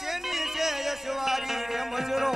છેની છે યશવારી? એ મજરો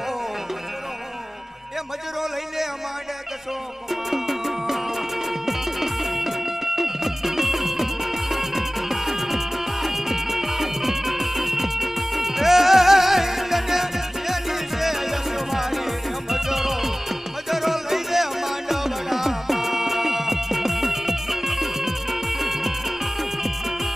એ મજરો માંડે કસો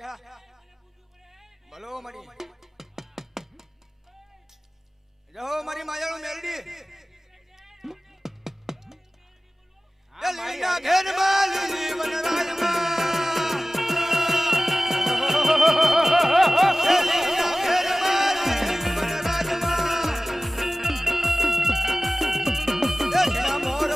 હા બોલો મળી જાઓ મારી માયાળું મેલડી. એ લીલા ઘેરમાં લીલી વનરાજમાં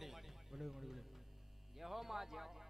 મળીએ જય હો માં જય